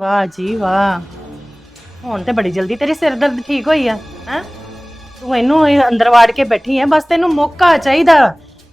ਵਾਹ ਜੀ ਵਾਹ। ਹੁਣ ਤੇ ਬੜੀ ਜਲਦੀ ਤੇਰੀ ਸਿਰ ਦਰਦ ਠੀਕ ਹੋਈ ਆ, ਹੈ? ਤੂੰ ਇਹਨੂੰ ਇਹ ਅੰਦਰ ਵਾੜ ਕੇ ਬੈਠੀ ਹੈ ਬਸ ਤੈਨੂੰ ਮੌਕਾ ਚਾਹੀਦਾ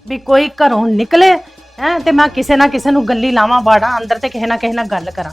ਵੀ ਕੋਈ ਘਰੋਂ ਨਿਕਲੇ, ਹੈ? ਤੇ ਮੈਂ ਕਿਸੇ ਨਾ ਕਿਸੇ ਨੂੰ ਗੱਲੀ ਲਾਵਾਂ ਬਾੜਾਂ ਅੰਦਰ ਤੇ ਕਿਸੇ ਨਾ ਕਿਸੇ ਨਾਲ ਗੱਲ ਕਰਾਂ।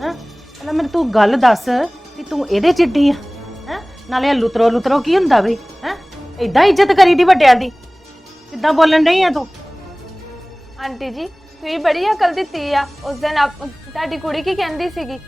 ਹੈ? ਪਹਿਲਾਂ ਮੈਨੂੰ ਤੂੰ ਗੱਲ ਦੱਸ ਵੀ ਤੂੰ ਇਹਦੇ ਚਿੱਡੀ ਆ, ਹੈ? ਨਾਲੇ ਇਹ ਲੁਤਰੋ ਲੁਤਰੋ ਕੀ ਹੁੰਦਾ ਬਈ, ਹੈ? ਇਦਾਂ ਇੱਜ਼ਤ ਕਰੀਦੀ ਵੱਡਿਆਂ ਦੀ। ਕਿੱਦਾਂ ਬੋਲਣ ਰਹੀ ਆ ਤੂੰ? ਆਂਟੀ ਜੀ ਤੁਸੀਂ ਬੜੀ ਅਕਲ ਦਿੱਤੀ ਆ। ਉਸ ਦਿਨ ਆਪ ਤੁਹਾਡੀ ਕੁੜੀ ਕੀ ਕਹਿੰਦੀ ਸੀਗੀ?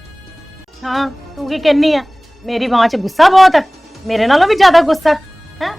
ਹਾਂ, ਤੂੰ ਕੀ ਕਹਿੰਨੀ ਆ? ਮੇਰੀ ਮਾਂ 'ਚ ਗੁੱਸਾ ਬਹੁਤ ਹੈ ਮੇਰੇ ਨਾਲੋਂ ਵੀ ਜ਼ਿਆਦਾ ਗੁੱਸਾ। ਹੈ?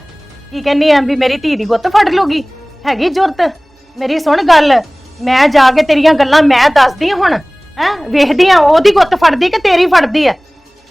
ਕੀ ਕਹਿੰਨੀ ਆ ਵੀ ਮੇਰੀ ਧੀ ਦੀ ਗੁੱਤ ਫੜ ਲੂਗੀ ਹੈਗੀ ਜ਼ਰੂਰਤ ਮੇਰੀ ਸੁਣ ਗੱਲ। ਮੈਂ ਜਾ ਕੇ ਤੇਰੀਆਂ ਗੱਲਾਂ ਮੈਂ ਦੱਸਦੀ ਹਾਂ ਹੁਣ। ਹੈ? ਵੇਖਦੀ ਆ, ਉਹਦੀ ਗੁੱਤ ਫੜਦੀ ਕਿ ਤੇਰੀ ਫੜਦੀ ਆ?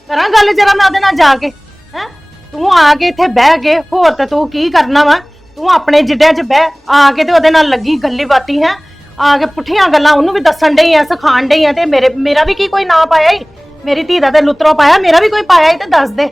ਕਰਾਂ ਗੱਲ ਜਰਾ ਮੈਂ ਉਹਦੇ ਨਾਲ ਜਾ ਕੇ? ਹੈ? ਤੂੰ ਆ ਕੇ ਇੱਥੇ ਬਹਿ ਕੇ, ਹੋਰ ਤੇ ਤੂੰ ਕੀ ਕਰਨਾ ਵਾ? ਤੂੰ ਆਪਣੇ ਜਿੱਡਿਆਂ 'ਚ ਬਹਿ, ਆ ਕੇ ਤੇ ਉਹਦੇ ਨਾਲ ਲੱਗੀ ਗੱਲੀ ਬਾਤੀ ਹੈ? ਆ ਕੇ ਪੁੱਠੀਆਂ ਗੱਲਾਂ ਉਹਨੂੰ ਵੀ ਦੱਸਣ ਡਈ ਆ ਸਿਖਾਣ ਡਈ ਆ ਤੇ ਮੇਰੇ, ਮੇਰਾ ਵੀ ਕੀ ਕੋਈ ਨਾਂ ਪਾਇਆ ਈ? ਮੇਰੀ ਧੀ ਦਾ ਤੇ ਲੁੱਤਰੋ ਪਾਇਆ, ਮੇਰਾ ਵੀ ਕੋਈ ਪਾਇਆ ਈ ਤੇ ਦੱਸ ਦੇ।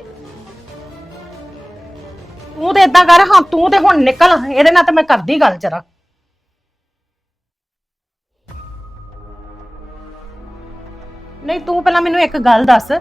ਤੂੰ ਤੇ ਇਦਾਂ ਕਰ, ਹਾਂ, ਤੂੰ ਤੇ ਹੁਣ ਨਿਕਲ, ਇਹਦੇ ਨਾਲ ਤੇ ਮੈਂ ਕਰਦੀ ਗੱਲ ਜਰਾ। ਨਹੀਂ, ਤੂੰ ਪਹਿਲਾਂ ਮੈਨੂੰ ਇੱਕ ਗੱਲ ਦੱਸ।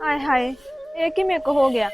ਆਏ ਹਾਏ, ਇਹ ਕੀ ਮੇਰੇ ਕੋ ਹੋ ਗਿਆ?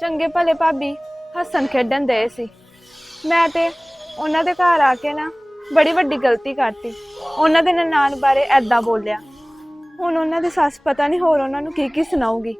ਚੰਗੇ ਭਲੇ ਭਾਬੀ ਹੱਸਣ ਖੇਡਣ ਦੇ ਸੀ। ਮੈਂ ਤੇ ਉਹਨਾਂ ਦੇ ਘਰ ਆ ਕੇ ਨਾ ਬੜੀ ਵੱਡੀ ਗਲਤੀ ਕਰਤੀ। ਉਹਨਾਂ ਦੇ ਨਨਾਣ ਬਾਰੇ ਐਦਾਂ ਬੋਲਿਆ। ਹੁਣ ਉਹਨਾਂ ਦੀ ਸੱਸ ਪਤਾ ਨਹੀਂ ਹੋਰ ਉਹਨਾਂ ਨੂੰ ਕੀ ਕੀ ਸੁਣਾਊਗੀ।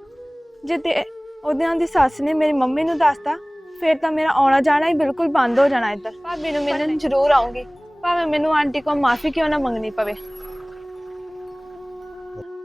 ਜੇ ਤੇ ਉਹਨਾਂ ਦੀ ਸੱਸ ਨੇ ਮੇਰੀ ਮੰਮੀ ਨੂੰ ਦੱਸਤਾ, ਫਿਰ ਤਾਂ ਮੇਰਾ ਆਉਣਾ ਜਾਣਾ ਹੀ ਬਿਲਕੁਲ ਬੰਦ ਹੋ ਜਾਣਾ ਇੱਧਰ। ਭਾਬੀ ਨੂੰ ਮਿਲਣ ਜ਼ਰੂਰ ਆਉਂਗੀ ਭਾਵੇਂ ਮੈਨੂੰ ਆਂਟੀ ਕੋਲ ਮਾਫੀ ਕਿਉਂ ਨਾ ਮੰਗਣੀ ਪਵੇ।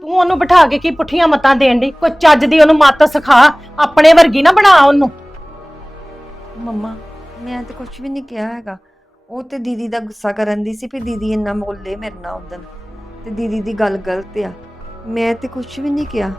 ਤੂੰ ਉਹਨੂੰ ਬਿਠਾ ਕੇ ਕੀ ਪੁੱਠੀਆਂ ਮਤਾਂ ਦੇਣ ਦੀ ਕੋਈ ਚੱਜ ਦੀ ਉਹਨੂੰ ਮੱਤ ਸਿਖਾ। ਆਪਣੇ ਵਰਗੀ ਨਾ ਬਣਾ ਉਹਨੂੰ। ਮੰਮਾ, ਮੈਂ ਤੇ ਕੁਝ ਵੀ ਨਹੀਂ ਕਿਹਾ ਹੈਗਾ। ਉਹ ਤੇ ਦੀਦੀ ਦਾ ਗੁੱਸਾ ਕਰਨ ਦੀ ਸੀ ਵੀ ਦੀਦੀ ਇੰਨਾ ਬੋਲੇ ਮੇਰੇ ਨਾਲ ਉਦੋਂ ਤੇ ਦੀਦੀ ਦੀ ਗੱਲ ਗਲਤ ਆ। ਮੈਂ ਤੇ ਕੁਝ ਵੀ ਨਹੀਂ ਕਿਹਾ।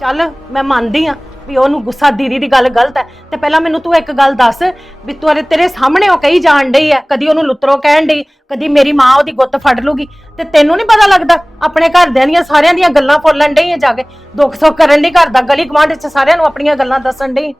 ਚੱਲ, ਮੈਂ ਮੰਨਦੀ ਆ ਵੀ ਉਹਨੂੰ ਗੁੱਸਾ ਦੀਦੀ ਦੀ ਗੱਲ ਗਲਤ ਹੈ ਤੇ ਪਹਿਲਾਂ ਮੈਨੂੰ ਤੂੰ ਇੱਕ ਗੱਲ ਦੱਸ ਵੀ ਤੂੰ ਤੇਰੇ ਸਾਹਮਣੇ ਉਹ ਕਹੀ ਜਾਣ ਡਈ ਹੈ ਕਦੀ ਉਹਨੂੰ ਲੁੱਤਰੋ ਕਹਿਣ ਡਈ, ਕਦੀ ਮੇਰੀ ਮਾਂ ਉਹਦੀ ਗੁੱਤ ਫੜ ਲੂਗੀ। ਤੇ ਤੈਨੂੰ ਨਹੀਂ ਪਤਾ ਲੱਗਦਾ, ਆਪਣੇ ਘਰਦਿਆਂ ਦੀਆਂ ਸਾਰਿਆਂ ਦੀਆਂ ਗੱਲਾਂ ਫੋਲਣ ਡਈ ਹੈ ਜਾ ਕੇ। ਦੁੱਖ ਸੁੱਖ ਕਰਨ ਡਈ, ਘਰ ਦਾ ਗਲੀ ਗਵਾਂਢ ਚ ਸਾਰਿਆਂ ਨੂੰ ਆਪਣੀਆਂ ਗੱਲਾਂ ਦੱਸਣ ਡਈ।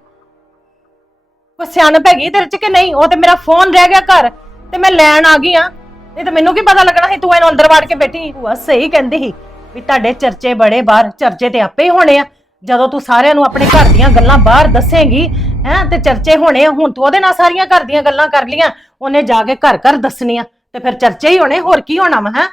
ਕੋਈ ਸਿਆਣਪ ਹੈਗੀ ਤੇਰੇ ਚ ਕਿ ਨਹੀਂ? ਉਹ ਤੇ ਮੇਰਾ ਫੋਨ ਰਹਿ ਗਿਆ ਘਰ ਤੇ ਮੈਂ ਲੈਣ ਆ ਗਈ ਆ। ਇਹ ਤਾਂ ਮੈਨੂੰ ਕੀ ਪਤਾ ਲੱਗਣਾ ਸੀ, ਤੂੰ ਇਹਨੂੰ ਅੰਦਰ ਵਾੜ ਕੇ ਬੈਠੀ ਭੂਆ, ਸਹੀ ਕਹਿੰਦੀ ਸੀ ਵੀ ਤੁਹਾਡੇ ਚਰਚੇ ਬੜੇ ਬਾਹਰ, ਚਰਚੇ ਤੇ ਆਪੇ ਹੀ ਹੋਣੇ ਆ। ਜਦੋਂ ਤੂੰ ਸਾਰਿਆਂ ਨੂੰ ਆਪਣੇ ਘਰ ਦੀਆਂ ਗੱਲਾਂ ਬਾਹਰ ਦੱਸੇਂਗੀ, ਹੈ, ਤੇ ਚਰਚੇ ਹੋਣੇ ਆ, ਹੁਣ ਤੂੰ ਉਹਦੇ ਨਾਲ ਸਾਰੀਆਂ ਘਰ ਦੀਆਂ ਗੱਲਾਂ ਕਰ ਲੀਆਂ ਉਹਨੇ ਜਾ ਕੇ ਘਰ ਘਰ ਦੱਸਣੀਆਂ, ਤੇ ਫਿਰ ਚਰਚੇ ਹੀ ਹੋਣੇ, ਹੋਰ ਕੀ ਹੋਣਾ ਵਾ, ਹੈਂ?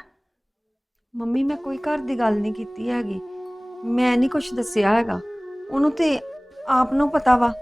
ਮੰਮੀ, ਮੈਂ ਕੋਈ ਘਰ ਦੀ ਗੱਲ ਨਹੀਂ ਕੀਤੀ ਹੈਗੀ। ਮੈਂ ਨਹੀਂ ਕੁਝ ਦੱਸਿਆ ਹੈਗਾ। ਉਹਨੂੰ ਤੇ ਆਪ ਨੂੰ ਪਤਾ ਵਾ।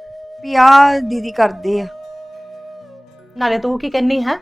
ਵੀ ਆ ਦੀਦੀ ਕਰਦੇ ਆ। ਨਾਲੇ ਤੂੰ ਕੀ ਕਹਿੰਨੀ ਹੈ?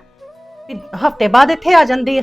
ਵੀ ਹਫ਼ਤੇ ਬਾਅਦ ਇੱਥੇ ਆ ਜਾਂਦੀ ਹੈ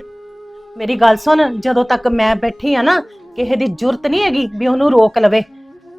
ਮੇਰੀ ਗੱਲ ਸੁਣ, ਜਦੋਂ ਤੱਕ ਮੈਂ ਬੈਠੀ ਆ ਨਾ, ਕਿਸੇ ਦੀ ਜ਼ਰੂਰਤ ਨਹੀਂ ਹੈਗੀ ਵੀ ਉਹਨੂੰ ਰੋਕ ਲਵੇ।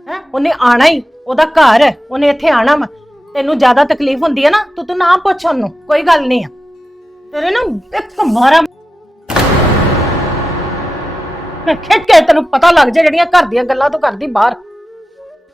ਹੈ? ਉਹਨੇ ਆਣਾ ਹੀ, ਉਹਦਾ ਘਰ ਹੈ, ਉਹਨੇ ਇੱਥੇ ਆਣਾ ਵਾ। ਤੈਨੂੰ ਜ਼ਿਆਦਾ ਤਕਲੀਫ ਹੁੰਦੀ ਹੈ ਨਾ, ਤੂੰ ਤੂੰ ਨਾ ਪੁੱਛ ਉਹਨੂੰ, ਕੋਈ ਗੱਲ ਨਹੀਂ ਆ। ਤੇਰੇ ਨਾ ਇੱਕ ਮਾਰਾ ਮੈਂ ਖਿੱਚ ਕੇ ਤੈਨੂੰ ਪਤਾ ਲੱਗ ਜਾ ਜਿਹੜੀਆਂ ਘਰ ਦੀਆਂ ਗੱਲਾਂ ਤੂੰ ਕਰਦੀ ਬਾਹਰ।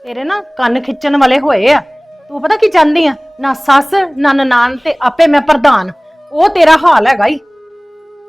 ਤੇਰੇ ਨਾ ਕੰਨ ਖਿੱਚਣ ਵਾਲੇ ਹੋਏ ਆ। ਤੂੰ ਪਤਾ ਕੀ ਚਾਹੁੰਦੀ ਆ? ਨਾ ਸੱਸ ਨਾ ਨਨਾਣ ਤੇ ਆਪੇ ਮੈਂ ਪ੍ਰਧਾਨ। ਉਹ ਤੇਰਾ ਹਾਲ ਹੈਗਾ ਹੀ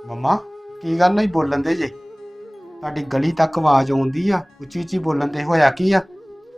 ਮੰਮਾ ਕੀ ਗੱਲ ਨਹੀਂ ਬੋਲਣ ਦੇ ਜੇ? ਤੁਹਾਡੀ ਗਲੀ ਤੱਕ ਆਵਾਜ਼ ਆਉਂਦੀ ਆ ਉੱਚੀ ਉੱਚੀ ਬੋਲਣ ਤੇ ਹੋਇਆ ਕੀ ਆ?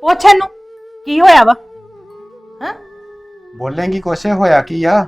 ਪੁੱਛ ਇਹਨੂੰ ਕੀ ਹੋਇਆ ਵਾ? ਹੈ? ਬੋਲੇਂਗੀ ਕੁਛ ਹੋਇਆ ਕੀ ਆ?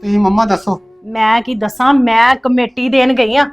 ਤੁਸੀਂ ਮੰਮਾ ਦੱਸੋ। ਮੈਂ ਕੀ ਦੱਸਾਂ ਮੈਂ ਕਮੇਟੀ ਦੇਣ ਗਈ ਆ।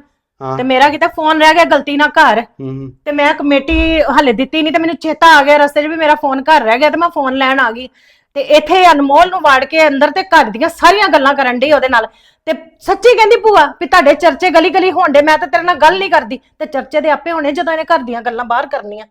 ਹਾਂ। ਤੇ ਮੇਰਾ ਕਿਤੇ ਫੋਨ ਰਹਿ ਗਿਆ ਗਲਤੀ ਨਾਲ ਘਰ ਹੂੰ ਤੇ ਮੈਂ ਕਮੇਟੀ ਹਲੇ ਦਿੱਤੀ ਨਹੀਂ ਤੇ ਮੈਨੂੰ ਚੇਤਾ ਆ ਗਿਆ ਰਸਤੇ 'ਚ ਵੀ ਮੇਰਾ ਫੋਨ ਘਰ ਰਹਿ ਗਿਆ ਤੇ ਮੈਂ ਫੋਨ ਲੈਣ ਆ ਗਈ। ਤੇ ਇੱਥੇ ਅਨਮੋਲ ਨੂੰ ਵਾੜ ਕੇ ਅੰਦਰ ਤੇ ਘਰ ਦੀਆਂ ਸਾਰੀਆਂ ਗੱਲਾਂ ਕਰਨ ਡਈ ਉਹਦੇ ਨਾਲ। ਤੇ ਸੱਚੀ ਕਹਿੰਦੀ ਭੂਆ ਵੀ ਤੁਹਾਡੇ ਚਰਚੇ ਗਲੀ ਗਲੀ ਹੋਣਦੇ ਮੈਂ ਤਾਂ ਤੇਰੇ ਨਾਲ ਗੱਲ ਨਹੀਂ ਕਰਦੀ। ਤੇ ਚਰਚੇ ਦੇ ਆਪੇ ਹੋਣੇ ਜਦੋਂ ਇਹਨੇ ਘਰ ਦੀਆਂ ਗੱਲਾਂ ਬਾਹਰ ਕਰਨੀਆਂ।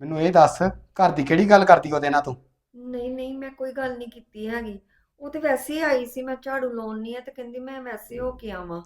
ਮੈਨੂੰ ਇਹ ਦੱਸ ਘਰ ਦੀ ਕਿਹੜੀ ਗੱਲ ਕਰਦੀ ਉਹਦੇ ਨਾਲ ਤੂੰ? ਨਹੀਂ ਨਹੀਂ ਮੈਂ ਕੋਈ ਗੱਲ ਨਹੀਂ ਕੀਤੀ ਹੈਗੀ। ਉਹ ਤੇ ਵੈਸੇ ਹੀ ਆਈ ਸੀ ਮੈਂ ਝਾੜੂ ਲਾਉਣੀ ਆ ਤੇ ਕਹਿੰਦੀ ਮੈਂ ਵੈਸੇ ਹੋ ਕੇ ਆਵਾਂ।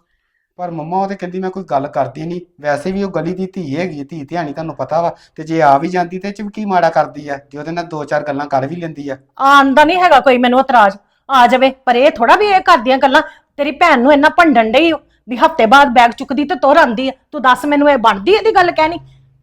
ਪਰ ਮੰਮਾ ਉਹ ਤੇ ਕਹਿੰਦੀ ਮੈਂ ਕੋਈ ਗੱਲ ਕਰਦੀ ਨਹੀਂ। ਵੈਸੇ ਵੀ ਉਹ ਗਲੀ ਦੀ ਧੀ ਹੈਗੀ ਧੀ ਧਿਆਣੀ ਤੁਹਾਨੂੰ ਪਤਾ ਵਾ। ਤੇ ਜੇ ਆ ਵੀ ਜਾਂਦੀ ਤੇ ਇਹ ਚ ਵੀ ਕੀ ਮਾੜਾ ਕਰਦੀ ਆ? ਜੇ ਉਹਦੇ ਨਾਲ ਦੋ ਚਾਰ ਗੱਲਾਂ ਕਰ ਵੀ ਲੈਂਦੀ ਆ। ਆਂਦਾ ਨਹੀਂ ਹੈਗਾ ਕੋਈ ਮੈਨੂੰ ਇਤਰਾਜ਼। ਆ ਜਾਵੇ ਪਰ ਇਹ ਥੋੜਾ ਵੀ ਇਹ ਘਰ ਦੀਆਂ ਗੱਲਾਂ। ਤੇਰੀ ਭੈਣ ਨੂੰ ਇੰਨਾ ਭੰਡਣ ਡਈ ਓ ਵੀ ਹਫ਼ਤੇ ਬਾਅਦ ਬੈਗ ਚੁੱਕਦੀ ਤੇ ਤੁਰ ਆਂਦੀ ਆ। ਤੂੰ ਦੱਸ ਮੈਨੂੰ ਇਹ ਬਣਦੀ ਇਹਦੀ ਗੱਲ ਕਹਿਣੀ?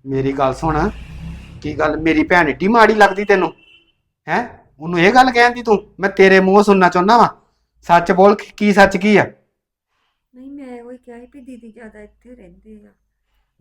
ਮੇਰੀ ਗੱਲ ਸੁਣ। ਕੀ ਗੱਲ? ਮੇਰੀ ਭੈਣ ਏਡੀ ਮਾੜੀ ਲੱਗਦੀ ਤੈਨੂੰ? ਹੈ? ਉਹਨੂੰ ਇਹ ਗੱਲ ਕਹਿੰਦੀ ਤੂੰ? ਮੈਂ ਤੇਰੇ ਮੂੰਹੋਂ ਸੁਣਨਾ ਚਾਹੁੰਦਾ ਵਾ। ਸੱਚ ਬੋਲ ਕੀ ਸੱਚ ਕੀ ਆ? ਕਿਹਾ ਸੀ ਵੀ ਦੀਦੀ ਜ਼ਿਆਦਾ ਇੱਥੇ ਰਹਿੰਦੇ ਆ।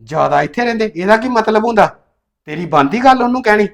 ਜ਼ਿਆਦਾ ਇੱਥੇ ਰਹਿੰਦੇ? ਇਹਦਾ ਕੀ ਮਤਲਬ ਹੁੰਦਾ? ਤੇਰੀ ਬੰਦੀ ਗੱਲ ਉਹਨੂੰ ਕਹਿਣੀ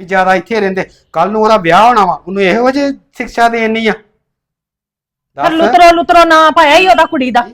ਵੀ ਜ਼ਿਆਦਾ ਇੱਥੇ ਰਹਿੰਦੇ। ਕੱਲ ਨੂੰ ਉਹਦਾ ਵਿਆਹ ਹੋਣਾ ਵਾ ਉਹਨੂੰ ਇਹੋ ਜਿਹੀ ਸਿੱਖਿਆ ਦੇਣੀ ਆ। ਪਰ ਦੱਸ ਲੁਤਰੋ ਲੁਤਰੋ ਨਾ ਪਾਇਆ ਹੀ ਉਹਦਾ ਕੁੜੀ ਦਾ।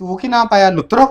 ਤੂੰ ਕੀ ਨਾਂ ਪਾਇਆ? ਲੁੱਤਰੋ?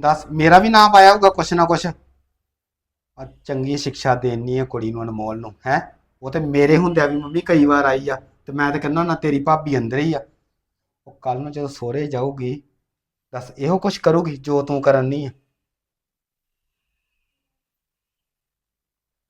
ਦੱਸ ਮੇਰਾ ਵੀ ਨਾਂ ਪਾਇਆ ਹੋਊਗਾ ਕੁਛ ਨਾ ਕੁਛ। ਆ ਚੰਗੀ ਸਿੱਖਿਆ ਦੇਣੀ ਹੈ ਕੁੜੀ ਨੂੰ ਅਨਮੋਲ ਨੂੰ ਹੈ? ਉਹ ਤੇ ਮੇਰੇ ਹੁੰਦਿਆਂ ਵੀ ਮੰਮੀ ਕਈ ਵਾਰ ਆਈ ਆ ਤੇ ਮੈਂ ਤੇ ਕਹਿੰਦਾ ਨਾ ਤੇਰੀ ਭਾਬੀ ਅੰਦਰ ਹੀ ਆ। ਉਹ ਕੱਲ ਨੂੰ ਜਦੋਂ ਸਹੁਰੇ ਜਾਊਗੀ ਦੱਸ ਇਹੋ ਕੁਛ ਕਰੂਗੀ ਜੋ ਤੂੰ ਕਰਨ ਨਹੀਂ ਆ?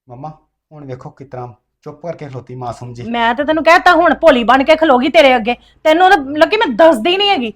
ਮਮਾ ਹੁਣ ਵੇਖੋ ਕਿਤਨਾ ਚੁੱਪ ਕਰਕੇ ਖਲੋਤੀ ਮਾਸੂਮ ਜੀ। ਮੈਂ ਤੇ ਤੈਨੂੰ ਕਹਿਤਾ ਹੁਣ ਭੋਲੀ ਬਣ ਕੇ ਖਲੋਗੀ ਤੇਰੇ ਅੱਗੇ। ਤੈਨੂੰ ਤਾਂ ਲੱਗੀ ਮੈਂ ਦੱਸਦੀ ਨਹੀਂ ਹੈਗੀ।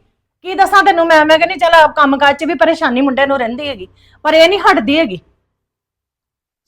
ਕੀ ਦੱਸਾਂ ਤੈਨੂੰ? ਮੈਂ ਮੈਂ ਕਹਿੰਦੀ ਚੱਲ ਕੰਮ ਕਾਜ 'ਚ ਵੀ ਪਰੇਸ਼ਾਨੀ ਮੁੰਡੇ ਨੂੰ ਰਹਿੰਦੀ ਹੈਗੀ ਪਰ ਇਹ ਨਹੀਂ ਹਟਦੀ ਹੈਗੀ।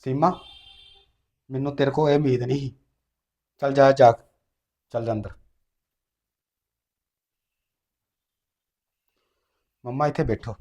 ਸੀਮਾ ਮੈਨੂੰ ਤੇਰੇ ਕੋਲ ਇਹ ਉਮੀਦ ਨਹੀਂ ਸੀ। ਚੱਲ ਜਾ ਜਾ ਚੱਲ ਜਾ ਅੰਦਰ। ਮੰਮਾ ਇੱਥੇ ਬੈਠੋ।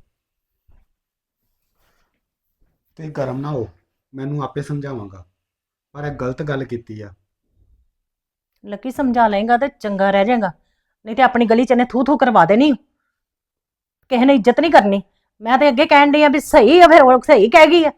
ਤੇ ਗਰਮ ਨਾ ਹੋ ਮੈਨੂੰ ਆਪੇ ਸਮਝਾਵਾਂਗਾ। ਪਰ ਇਹ ਗਲਤ ਗੱਲ ਕੀਤੀ ਆ। ਲੱਕੀ ਸਮਝਾ ਲਏਗਾ ਤੇ ਚੰਗਾ ਰਹਿ ਜਾਏਗਾ। ਨਹੀਂ ਤੇ ਆਪਣੀ ਗਲੀ 'ਚ ਇਹਨੇ ਥੂ ਥੂ ਕਰਵਾ ਦੇਣੀ। ਕਿਸੇ ਨੇ ਇੱਜ਼ਤ ਨਹੀਂ ਕਰਨੀ। ਮੈਂ ਤੇ ਅੱਗੇ ਕਹਿਣ ਡਈ ਆ ਵੀ ਸਹੀ ਆ ਫਿਰ ਉਹ ਸਹੀ ਕਹਿ ਗਈ ਆ।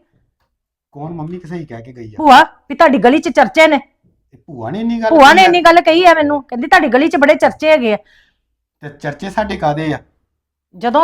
ਕੌਣ ਮੰਮੀ ਕਿਸੇ ਹੀ ਕਹਿ ਕੇ ਗਈ ਆ? ਭੂਆ ਵੀ ਤੁਹਾਡੀ ਗਲੀ 'ਚ ਚਰਚੇ ਨੇ। ਇਹ ਭੂਆ ਨੇ ਇੰਨੀ ਗੱਲ ਭੂਆ ਨੇ ਆ? ਇੰਨੀ ਗੱਲ ਕਹੀ ਆ ਮੈਨੂੰ। ਕਹਿੰਦੀ ਤੁਹਾਡੀ ਗਲੀ 'ਚ ਬੜੇ ਚਰਚੇ ਹੈਗੇ ਆ। ਤੇ ਚਰਚੇ ਸਾਡੇ ਕਾਦੇ ਆ? ਜਦੋਂ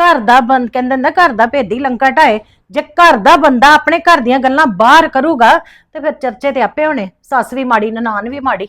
ਘਰ ਦਾ ਬੰਦ ਕਹਿੰਦੇ ਨੇ ਘਰ ਦਾ ਭੇਦੀ ਲੰਕਾ ਢਾਏ ਜੇ ਘਰ ਦਾ ਬੰਦਾ ਆਪਣੇ ਘਰ ਦੀਆਂ ਗੱਲਾਂ ਬਾਹਰ ਕਰੂਗਾ ਤੇ ਫਿਰ ਚਰਚੇ ਤੇ ਆਪੇ ਹੋਣੇ। ਸੱਸ ਵੀ ਮਾੜੀ ਨਨਾਣ ਵੀ ਮਾੜੀ।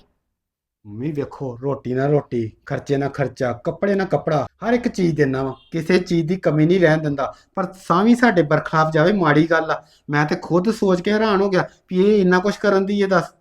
ਮੰਮੀ ਵੇਖੋ ਰੋਟੀ ਨਾ ਰੋਟੀ ਖਰਚੇ ਨਾ ਖਰਚਾ ਕੱਪੜੇ ਨਾ ਕੱਪੜਾ ਹਰ ਇੱਕ ਚੀਜ਼ ਦੇਣਾ ਵਾ। ਕਿਸੇ ਚੀਜ਼ ਦੀ ਕਮੀ ਨਹੀਂ ਰਹਿਣ ਦਿੰਦਾ। ਪਰ ਸਾਵੀ ਸਾਡੇ ਬਰਖਲਾਫ ਜਾਵੇ ਮਾੜੀ ਗੱਲ ਆ। ਮੈਂ ਤੇ ਖੁਦ ਸੋਚ ਕੇ ਹੈਰਾਨ ਹੋ ਗਿਆ ਵੀ ਇਹ ਇੰਨਾ ਕੁਝ ਕਰਨ ਦੀ ਇਹ ਦੱਸ।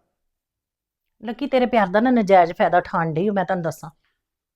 ਲੱਕੀ ਤੇਰੇ ਪਿਆਰ ਦਾ ਨਾ ਨਜਾਇਜ਼ ਫਾਇਦਾ ਉਠਾਣ ਡਈ ਓ, ਮੈਂ ਤੁਹਾਨੂੰ ਦੱਸਾਂ।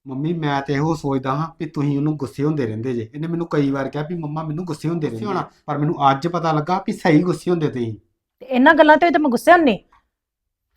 ਮੰਮੀ ਮੈਂ ਤੇ ਇਹੋ ਸੋਚਦਾ ਹਾਂ ਵੀ ਤੁਸੀਂ ਉਹਨੂੰ ਗੁੱਸੇ ਹੁੰਦੇ ਰਹਿੰਦੇ ਜੇ। ਇਹਨੇ ਮੈਨੂੰ ਕਈ ਵਾਰ ਕਿਹਾ ਵੀ ਮੰਮਾ ਮੈਨੂੰ ਗੁੱਸੇ ਹੁੰਦੇ ਰਹਿੰਦੇ ਹੋਣਾ ਪਰ ਮੈਨੂੰ ਅੱਜ ਪਤਾ ਲੱਗਾ ਵੀ ਸਹੀ ਗੁੱਸੇ ਹੁੰਦੇ ਤੁਸੀਂ। ਤੇ ਇਹਨਾਂ ਗੱਲਾਂ ਤੇ ਤਾਂ ਮੈਂ ਗੁੱਸੇ ਹੁੰਨੀ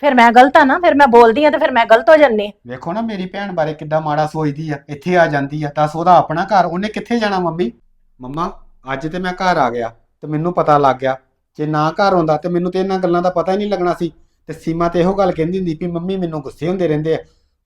ਫਿਰ ਮੈਂ ਗਲਤ ਆ ਨਾ ਫਿਰ ਮੈਂ ਬੋਲਦੀ ਆ ਤੇ ਫਿਰ ਮੈਂ ਗਲਤ ਹੋ ਜੰਨੀ ਵੇਖੋ ਨਾ ਮੇਰੀ ਭੈਣ ਬਾਰੇ ਕਿੱਦਾਂ ਮਾੜਾ ਸੋਚਦੀ ਆ ਇੱਥੇ ਆ ਜਾਂਦੀ ਆ ਦੱਸ ਉਹਦਾ ਆਪਣਾ ਘਰ ਉਹਨੇ ਕਿੱਥੇ ਜਾਣਾ ਮੰਮੀ? ਮੰਮਾ ਅੱਜ ਤੇ ਮੈਂ ਘਰ ਆ ਗਿਆ ਤੇ ਮੈਨੂੰ ਪਤਾ ਲੱਗ ਗਿਆ। ਜੇ ਨਾ ਘਰ ਹੁੰਦਾ ਤੇ ਮੈਨੂੰ ਤੇ ਇਹਨਾਂ ਗੱਲਾਂ ਦਾ ਪਤਾ ਹੀ ਨਹੀਂ ਲੱਗਣਾ ਸੀ। ਤੇ ਸੀਮਾ ਤੇ ਇਹੋ ਗੱਲ ਕਹਿੰਦੀ ਹੁੰਦੀ ਵੀ ਮੰਮੀ ਮੈਨੂੰ ਗੁੱਸੇ ਹੁੰਦੇ ਰਹਿੰਦੇ ਆ।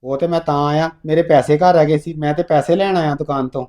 ਉਹ ਤੇ ਮੈਂ ਤਾਂ ਆਇਆ ਮੇਰੇ ਪੈਸੇ ਘਰ ਆ ਗਏ ਸੀ ਮੈਂ ਤੇ ਪੈਸੇ ਲੈਣ ਆਇਆ ਦੁਕਾਨ ਤੋਂ।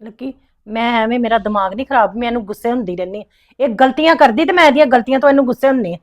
ਲੱਕੀ ਮੈਂ ਐਵੇਂ ਮੇਰਾ ਦਿਮਾਗ ਨਹੀਂ ਖਰਾਬ ਮੈਂ ਇਹਨੂੰ ਗੁੱਸੇ ਹੁੰਦੀ ਰਹਿੰਦੀ ਇਹ ਗਲਤੀਆਂ ਕਰਦੀ ਤੇ ਮੈਂ ਇਹਦੀਆਂ ਗਲਤੀਆਂ ਤੋਂ ਇਹਨੂੰ ਗੁੱਸੇ ਹੁੰਨੀ ਆ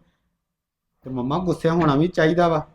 ਤੇ ਮੰਮਾ ਗੁੱਸੇ ਹੋਣਾ ਵੀ ਚਾਹੀਦਾ ਵਾ।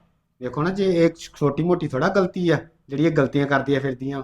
ਵੇਖੋ ਨਾ ਜੇ ਇਹ ਛੋਟੀ ਮੋਟੀ ਥੋੜਾ ਗਲਤੀ ਆ ਜਿਹੜੀ ਇਹ ਗਲਤੀਆਂ ਕਰਦੀਆਂ ਫਿਰਦੀਆਂ।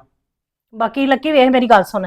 ਬਾਕੀ ਲੱਕੀ ਵੇਖ ਮੇਰੀ ਗੱਲ ਸੁਣ।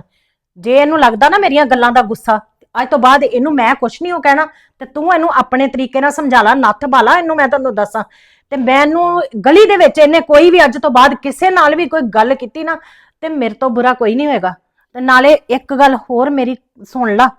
ਜੇ ਇਹਨੂੰ ਲੱਗਦਾ ਨਾ ਮੇਰੀਆਂ ਗੱਲਾਂ ਦਾ ਗੁੱਸਾ ਅੱਜ ਤੋਂ ਬਾਅਦ ਇਹਨੂੰ ਮੈਂ ਕੁਛ ਨਹੀਂ ਉਹ ਕਹਿਣਾ, ਤੇ ਤੂੰ ਇਹਨੂੰ ਆਪਣੇ ਤਰੀਕੇ ਨਾਲ ਸਮਝਾ ਲਾ, ਨੱਥ ਬਾਲਾ, ਇਹਨੂੰ ਮੈਂ ਤੁਹਾਨੂੰ ਦੱਸਾਂ। ਤੇ ਮੈਨੂੰ ਗਲੀ ਦੇ ਵਿੱਚ ਇਹਨੇ ਕੋਈ ਵੀ ਅੱਜ ਤੋਂ ਬਾਅਦ ਕਿਸੇ ਨਾਲ ਵੀ ਕੋਈ ਗੱਲ ਕੀਤੀ ਨਾ, ਤੇ ਮੇਰੇ ਤੋਂ ਬੁਰਾ ਕੋਈ ਨਹੀਂ ਹੋਏਗਾ। ਤੇ ਨਾਲੇ ਇੱਕ ਗੱਲ ਹੋਰ ਮੇਰੀ ਸੁਣ ਲਾ,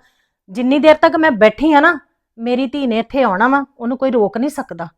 ਜਿੰਨੀ ਦੇਰ ਤੱਕ ਮੈਂ ਬੈਠੀ ਆ ਨਾ, ਮੇਰੀ ਧੀ ਨੇ ਇੱਥੇ ਆਉਣਾ ਵਾ, ਉਹਨੂੰ ਕੋਈ ਰੋਕ ਨਹੀਂ ਸਕਦਾ।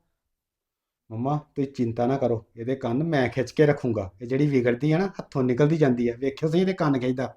ਮੰਮਾ, ਤੁਸੀਂ ਚਿੰਤਾ ਨਾ ਕਰੋ, ਇਹਦੇ ਕੰਨ ਮੈਂ ਖਿੱਚ ਕੇ ਰੱਖੂੰਗਾ। ਇਹ ਜਿਹੜੀ ਵਿਗੜਦੀ ਆ ਨਾ, ਹੱਥੋਂ ਨਿਕਲਦੀ ਜਾਂਦੀ ਆ। ਵੇਖਿਓ ਸਹੀ ਇਹਦੇ ਕੰਨ ਖਿੱਚਦਾ।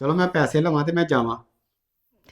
ਚਲੋ ਮੈਂ ਪੈਸੇ ਲਵਾਂ ਤੇ ਮੈਂ ਜਾਵਾਂ।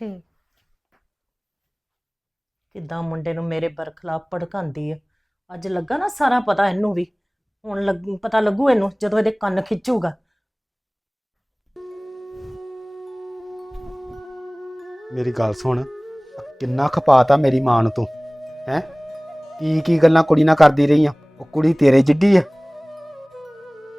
ਠੀਕ। ਕਿੱਦਾਂ ਮੁੰਡੇ ਨੂੰ ਮੇਰੇ ਬਰਖਲਾਫ ਭੜਕਾਉਂਦੀ ਆ। ਅੱਜ ਲੱਗਾ ਨਾ ਸਾਰਾ ਪਤਾ ਇਹਨੂੰ ਵੀ। ਹੁਣ ਲੱਗ ਪਤਾ ਲੱਗੂ ਇਹਨੂੰ ਜਦੋਂ ਇਹਦੇ ਕੰਨ ਖਿੱਚੂਗਾ। ਮੇਰੀ ਗੱਲ ਸੁਣ। ਕਿੰਨਾ ਖਪਾਤਾ ਮੇਰੀ ਮਾਂ ਨੂੰ ਤੂੰ ਹੈ? ਕੀ ਕੀ ਗੱਲਾਂ ਕੁੜੀ ਨਾਲ ਕਰਦੀ ਰਹੀ ਆ? ਉਹ ਕੁੜੀ ਤੇਰੇ ਜਿੱਡੀ ਆ।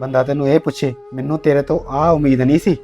ਬੰਦਾ ਤੈਨੂੰ ਇਹ ਪੁੱਛੇ ਮੈਨੂੰ ਤੇਰੇ ਤੋਂ ਆਹ ਉਮੀਦ ਨਹੀਂ ਸੀ।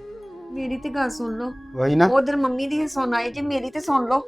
ਮੇਰੀ ਤੇ ਗੱਲ ਸੁਣ ਲਓ। ਵਹੀ ਨਾ। ਉਧਰ ਮੰਮੀ ਦੀ ਸੁਣ ਆਈ ਜੇ ਮੇਰੀ ਤੇ ਸੁਣ ਲਓ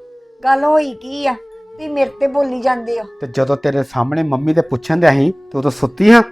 ਗੱਲ ਹੋਈ ਕੀ ਆ? ਤੇ ਮੇਰੇ ਤੇ ਬੋਲੀ ਜਾਂਦੇ ਹੋ ਤੇ ਜਦੋਂ ਤੇਰੇ ਸਾਹਮਣੇ ਮੰਮੀ ਦੇ ਪੁੱਛਣ ਦੇ ਸੀ ਤੇ ਉਦੋਂ ਸੁੱਤੀ ਹਾਂ?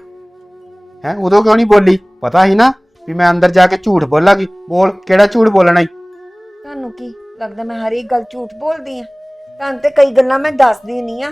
ਹੈ ਉਦੋਂ ਕਿਉਂ ਨਹੀਂ ਬੋਲੀ? ਪਤਾ ਸੀ ਨਾ ਵੀ ਮੈਂ ਅੰਦਰ ਜਾ ਕੇ ਝੂਠ ਬੋਲਾਂਗੀ। ਬੋਲ ਕਿਹੜਾ ਝੂਠ ਬੋਲਣਾ ਈ? ਤੁਹਾਨੂੰ ਕੀ ਲੱਗਦਾ ਮੈਂ ਹਰ ਇੱਕ ਗੱਲ ਝੂਠ ਬੋਲਦੀ ਆ? ਤੁਹਾਨੂੰ ਤੇ ਕਈ ਗੱਲਾਂ ਮੈਂ ਦੱਸਦੀ ਨਹੀਂ ਆ।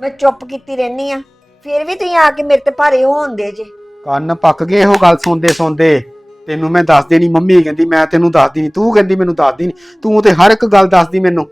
ਮੈਂ ਚੁੱਪ ਕੀਤੀ ਰਹਿਨੀ ਆ। ਫਿਰ ਵੀ ਤੁਸੀਂ ਆ ਕੇ ਮੇਰੇ ਤੇ ਭਾਰੇ ਹੋਉਂਦੇ ਜੇ। ਕੰਨ ਪੱਕ ਗਏ ਇਹੋ ਗੱਲ ਸੁਣਦੇ ਸੁਣਦੇ ਤੈਨੂੰ ਮੈਂ ਦੱਸਦੀ ਨਹੀਂ ਮੰਮੀ ਕਹਿੰਦੀ, ਮੈਂ ਤੈਨੂੰ ਦੱਸਦੀ ਨਹੀਂ ਤੂੰ ਕਹਿੰਦੀ ਮੈਨੂੰ ਦੱਸਦੀ ਨਹੀਂ ਤੂੰ ਤੇ ਹਰ ਇੱਕ ਗੱਲ ਦੱਸਦੀ ਮੈਨੂੰ।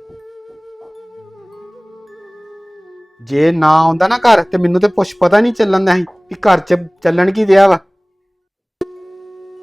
ਜੇ ਨਾ ਆਉਂਦਾ ਨਾ ਘਰ, ਤੇ ਮੈਨੂੰ ਤੇ ਪੁੱਛ ਪਤਾ ਨਹੀਂ ਚੱਲਣ ਦਾ ਸੀ ਵੀ ਘਰ ਚ ਚੱਲਣ ਕੀ ਦਿਆ ਵਾ।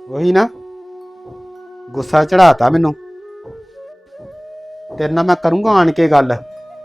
ਉਹੀ ਨਾ, ਗੁੱਸਾ ਚੜਾਤਾ ਮੈਨੂੰ। ਤੇਰੇ ਨਾਲ ਮੈਂ ਕਰੂੰਗਾ ਆਣ ਕੇ ਗੱਲ।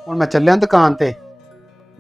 ਹੁਣ ਮੈਂ ਚੱਲਿਆ ਦੁਕਾਨ ਤੇ।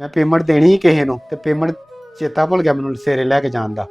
ਮੈਂ ਪੇਮੈਂਟ ਦੇਣੀ ਸੀ ਕਿਸੇ ਨੂੰ, ਤੇ ਪੇਮੈਂਟ ਚੇਤਾ ਭੁੱਲ ਗਿਆ ਮੈਨੂੰ ਸਵੇਰੇ ਲੈ ਕੇ ਜਾਣ ਦਾ।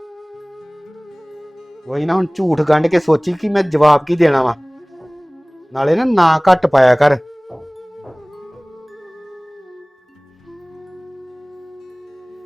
ਉਹੀ ਨਾ ਹੁਣ ਝੂਠ ਗੰਢ ਕੇ ਸੋਚੀ ਕਿ ਮੈਂ ਜਵਾਬ ਕੀ ਦੇਣਾ ਵਾ। ਨਾਲੇ ਨਾ ਨਾ ਘੱਟ ਪਾਇਆ ਕਰ।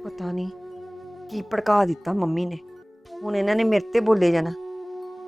ਪਤਾ ਨਹੀਂ ਕੀ ਭੜਕਾ ਦਿੱਤਾ ਮੰਮੀ ਨੇ। ਹੁਣ ਇਹਨਾਂ ਨੇ ਮੇਰੇ ਤੇ ਬੋਲੇ ਜਾਣਾ।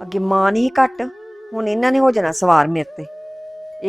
ਅੱਗੇ ਮਾਂ ਨਹੀਂ ਘੱਟ, ਹੁਣ ਇਹਨਾਂ ਨੇ ਹੋ ਜਾਣਾ ਸਵਾਰ ਮੇਰੇ ਤੇ।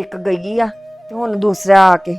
ਇੱਕ ਗਈ ਆ ਤੇ ਹੁਣ ਦੂਸਰਾ ਆ ਕੇ।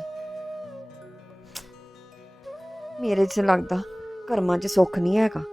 ਮੇਰੇ 'ਚ ਲੱਗਦਾ ਕਰਮਾਂ 'ਚ ਸੁੱਖ ਨਹੀਂ ਹੈਗਾ।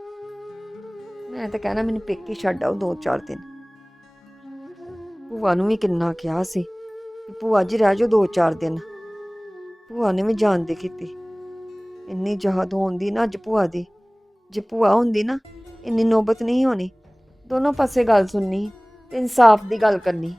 ਮੈਂ ਤਾਂ ਕਹਿਣਾ ਮੈਨੂੰ ਪੇਕੇ ਛੱਡ ਆਓ ਦੋ ਚਾਰ ਦਿਨ। ਭੂਆ ਨੂੰ ਵੀ ਕਿੰਨਾ ਕਿਹਾ ਸੀ ਕਿ ਭੂਆ ਜੀ ਰਹਿ ਜਾਓ ਦੋ ਚਾਰ ਦਿਨ। ਭੂਆ ਨੇ ਵੀ ਜਾਣ ਦੇ ਕੀਤੀ। ਇੰਨੀ ਜਹਦ ਹੁੰਦੀ ਨਾ ਅੱਜ ਭੂਆ ਦੀ। ਜੇ ਭੂਆ ਹੁੰਦੀ ਨਾ, ਇੰਨੀ ਨੌਬਤ ਨਹੀਂ ਹੋਣੀ। ਦੋਨੋਂ ਪਾਸੇ ਗੱਲ ਸੁਣਨੀ, ਤੇ ਇਨਸਾਫ ਦੀ ਗੱਲ ਕਰਨੀ।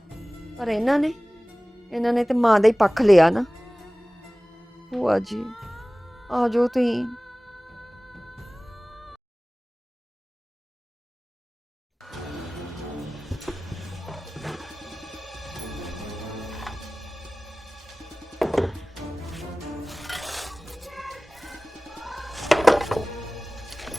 ਪਰ ਇਹਨਾਂ ਨੇ ਇਹਨਾਂ ਨੇ ਤੇ ਮਾਂ ਦਾ ਹੀ ਪੱਖ ਲਿਆ ਨਾ। ਭੂਆ ਜੀ, ਆ ਜਾਓ ਤੁਸੀਂ।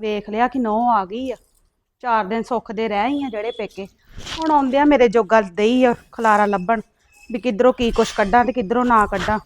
ਵੇਖ ਲਿਆ ਕਿ ਨੌ ਆ ਗਈ ਆ। ਚਾਰ ਦਿਨ ਸੁੱਖ ਦੇ ਰਹਿ ਹੀ ਆ ਜਿਹੜੇ ਪੇਕੇ। ਹੁਣ ਆਉਂਦੇ ਆ ਮੇਰੇ ਜੋਗਾ ਦੇਈ ਆ ਖਲਾਰਾ ਲੱਭਣ ਵੀ ਕਿੱਧਰੋਂ ਕੀ ਕੁਛ ਕੱਢਾਂ ਤੇ ਕਿੱਧਰੋਂ ਨਾ ਕੱਢਾਂ।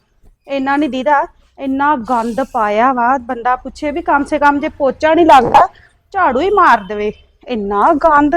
ਇੰਨਾ ਨਹੀਂ ਦੀਦਾ, ਇੰਨਾ ਗੰਦ ਪਾਇਆ ਵਾ, ਬੰਦਾ ਪੁੱਛੇ ਵੀ ਕਮ ਸੇ ਕਮ ਜੇ ਪੋਚਾ ਨਹੀਂ ਲੱਗਦਾ, ਝਾੜੂ ਹੀ ਮਾਰ ਦੇਵੇ। ਇੰਨਾ ਗੰਦ,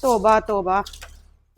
ਤੋਬਾ ਤੋਬਾ।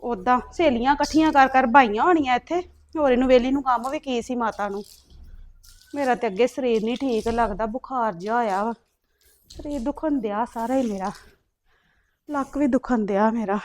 ਉਦਾਂ ਸਹੇਲੀਆਂ ਇਕੱਠੀਆਂ ਕਰ ਕਰ ਭਾਈਆਂ ਹੋਣੀਆਂ ਇੱਥੇ, ਹੋਰ ਇਹਨੂੰ ਵੇਲੀ ਨੂੰ ਕੰਮ ਵੀ ਕੀ ਸੀ ਮਾਤਾ ਨੂੰ। ਮੇਰਾ ਤੇ ਅੱਗੇ ਸਰੀਰ ਨਹੀਂ ਠੀਕ ਲੱਗਦਾ, ਬੁਖਾਰ ਜਿਹਾ ਹੋਇਆ ਵਾ। ਸਰੀਰ ਦੁਖਣ ਦਿਆ ਸਾਰਾ ਹੀ ਮੇਰਾ। ਲੱਕ ਵੀ ਦੁਖਣ ਦਿਆ ਮੇਰਾ।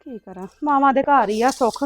ਕੀ ਕਰਾਂ? ਮਾਵਾਂ ਦੇ ਘਰ ਹੀ ਆ ਸੁੱਖ।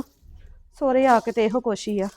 ਸੋਰੇ ਆ ਕੇ ਤੇ ਇਹੋ ਕੁਛ ਹੀ ਆ।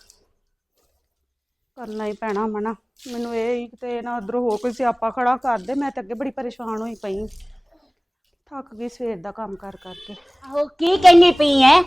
ਕਰਨਾ ਹੀ ਪੈਣਾ ਮਨਾ। ਮੈਨੂੰ ਇਹ ਹੀ ਤੇ ਨਾ ਉਧਰੋਂ ਹੋ ਕੋਈ ਸਿਆਪਾ ਖੜਾ ਕਰ ਦੇ, ਮੈਂ ਤੇ ਅੱਗੇ ਬੜੀ ਪਰੇਸ਼ਾਨ ਹੋਈ ਪਈ। ਥੱਕ ਗਈ ਸਵੇਰ ਦਾ ਕੰਮ ਕਰ ਕਰਕੇ। ਆਹੋ, ਕੀ ਕਹਿੰਦੀ ਪਈ ਐ?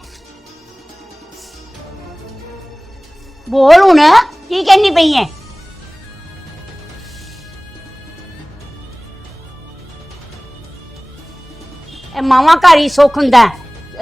ਬੋਲ ਹੁਣ, ਕੀ ਕਹਿੰਦੀ ਪਈ ਐ? ਇਹ ਮਾਵਾਂ ਘਰ ਹੀ ਸੁੱਖ ਹੁੰਦਾ।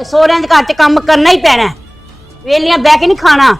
ਸਹੁਰਿਆਂ ਦੇ ਘਰ ਚ ਕੰਮ ਕਰਨਾ ਹੀ ਪੈਣਾ। ਵੇਲੀਆਂ ਬਹਿ ਕੇ ਨਹੀਂ ਖਾਣਾ।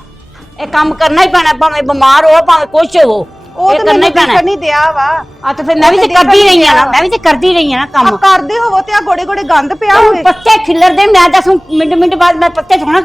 ਇਹ ਕੰਮ ਕਰਨਾ ਹੀ ਪੈਣਾ ਭਾਵੇਂ ਬਿਮਾਰ ਹੋ ਭਾਵੇਂ ਕੁਛ ਹੋ। ਉਹ ਤੇ ਮੈਨੂੰ ਪੈਣਾ ਦੇਖਣ ਨਹੀਂ ਦਿਆ ਵਾ। ਆ ਤਾਂ ਫਿਰ ਮੈਂ ਵੀ ਤੇ ਕਰਦੀ ਰਹੀ ਆ ਨਾ ਮੈਂ ਵੀ ਤੇ ਕਰਦੀ ਰਹੀ ਆ ਨਾ ਕੰਮ। ਕਰਦੇ ਹੋਵੋ ਤੇ ਆ ਗੋੜੇ ਗੋੜੇ ਗੰਦ ਪਿਆ ਹੋਵੇ। ਪੱਤੇ ਖਿਲਰਦੇ ਮੈਂ ਦੱਸ ਮਿੰਟ ਮਿੰਟ ਬਾਅਦ ਮੈਂ ਪੱਤੇ ਥੋੜਾ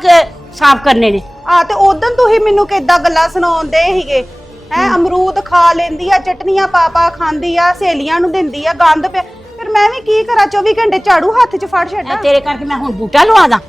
ਸਾਫ਼ ਕਰਨੇ ਨੇ। ਆ ਤੇ ਉਦੋਂ ਤੁਸੀਂ ਮੈਨੂੰ ਕਿੱਦਾਂ ਗੱਲਾਂ ਸੁਣਾਉਂਦੇ ਸੀਗੇ? ਹੈ ਅਮਰੂਦ ਖਾ ਲੈਂਦੀ ਆ ਚਟਨੀਆਂ ਪਾ ਪਾ ਖਾਂਦੀ ਆ ਸਹੇਲੀਆਂ ਨੂੰ ਦਿੰਦੀ ਆ ਗੰਦ ਪਿਆ। ਫਿਰ ਮੈਂ ਵੀ ਕੀ ਕਰਾਂ? 24 ਘੰਟੇ ਝਾੜੂ ਹੱਥ 'ਚ ਫੜ ਛੱਡਾਂ। ਤੇਰੇ ਕਰਕੇ ਮੈਂ ਹੁਣ ਬੂਟਾ ਲਵਾ ਦਾਂ।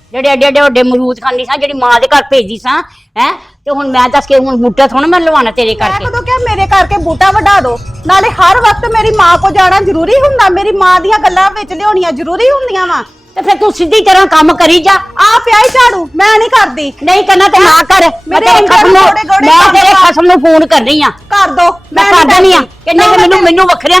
ਜਿਹੜੇ ਐਡੇ ਐਡੇ ਵੱਡੇ ਮਰੂਦ ਖਾਂਦੀ ਸਾਂ ਜਿਹੜੀ ਮਾਂ ਦੇ ਘਰ ਭੇਜੀ ਸਾਂ ਹੈ? ਤੇ ਹੁਣ ਮੈਂ ਦੱਸ ਕੇ ਹੁਣ ਬੂਟਾ ਥੋੜਾ ਮੈਂ ਲਵਾਣਾ ਤੇਰੇ ਮੈਂ ਕਰਕੇ। ਕਦੋਂ ਕਿਹਾ ਮੇਰੇ ਕਰਕੇ ਬੂਟਾ ਵਢਾ ਦਿਓ ਨਾਲੇ ਹਰ ਵਕਤ ਮੇਰੀ ਮਾਂ ਕੋ ਜਾਣਾ ਜ਼ਰੂਰੀ ਹੁੰਦਾ। ਮੇਰੀ ਮਾਂ ਦੀਆਂ ਗੱਲਾਂ ਵਿੱਚ ਲਿਆਉਣੀਆਂ ਜ਼ਰੂਰੀ ਹੁੰਦੀਆਂ ਵਾ। ਤੇ ਫਿਰ ਤੂੰ ਸਿੱਧੀ ਤਰ੍ਹਾਂ ਕੰਮ ਕਰੀ ਜਾ। ਆ ਪਿਆ ਹੀ ਝਾੜੂ। ਮੈਂ ਨਹੀਂ ਕਰਦੀ। ਨਹੀਂ ਕਰਨਾ ਤੇ ਨਾ ਕਰ। ਮੈਂ ਮੇਰੇ ਤੇਰੇ ਅੰਦਰ ਖਸਮ ਨੂੰ ਕੰਮ। ਖਸਮ ਫੋਨ ਕਰ ਰਹੀ ਆ। ਕਰ ਦੋ। ਮੈਂ ਕਰ ਦੇਣੀ ਆ। ਕਿੰਨੇ ਕਿ ਮੈਨੂੰ ਮੈਨੂੰ ਵੱਖਰਿਆਂ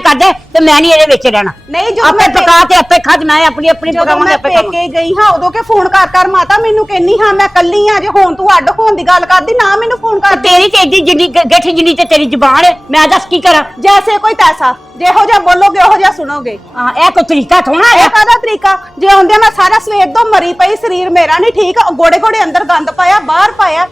ਕਰ ਦੇ ਤੇ ਮੈਂ ਨਹੀਂ ਇਹਦੇ ਵਿੱਚ ਰਹਿਣਾ। ਨਹੀਂ ਜਦੋਂ ਆਪੇ ਮੈਂ ਪਕਾ ਤੇ ਆਪੇ ਖਾ ਤੇ ਮੈਂ ਆਪਣੀ ਆਪਣੀ ਜਦੋਂ ਪਕਾਵਾਂਗੇ ਮੈਂ ਆਪੇ ਪੇਕੇ ਗਈ ਹਾਂ ਉਦੋਂ ਕਿ ਫੋਨ ਕਰ ਕਰ ਮਾਤਾ ਮੈਨੂੰ ਕਹਿੰਨੀ ਹਾਂ ਮੈਂ ਕੱਲੀ ਆ ਜੇ ਹੁਣ ਤੂੰ ਅੱਡ ਹੋਣ ਦੀ ਗੱਲ ਕਰਦੀ ਨਾ ਮੈਨੂੰ ਫੋਨ ਤੇ ਕਰ ਤੇਰੀ ਤੇ ਏਡੀ ਜਿੰਨੀ ਗ- ਗੱਠ ਜਿੰਨੀ ਤੇ ਤੇਰੀ ਜ਼ੁਬਾਨ ਹੈ ਮੈਂ ਦੱਸ ਕੀ ਕਰਾਂ? ਜੈਸੇ ਕੋਈ ਪੈਸਾ ਜਿਹੋ ਜਿਹਾ ਬੋਲੋਗੇ ਉਹੋ ਜਿਹਾ ਸੁਣੋਗੇ। ਹਾਂ ਇਹ ਕੋਈ ਤਰੀਕਾ ਥੋੜਾ ਇਹ ਹੈ ਕਾਹਦਾ ਤਰੀਕਾ? ਜੇ ਆਉਂਦੇ ਮੈਂ ਸਾਰਾ ਸਵੇਰ ਤੋਂ ਮਰੀ ਪਈ ਸਰੀਰ ਮੇਰਾ ਨਹੀਂ ਠੀਕ ਗੋੜੇ ਗੋੜੇ ਅੰਦਰ ਗੰਦ ਪਾਇਆ ਬਾਹਰ ਪਾਇਆ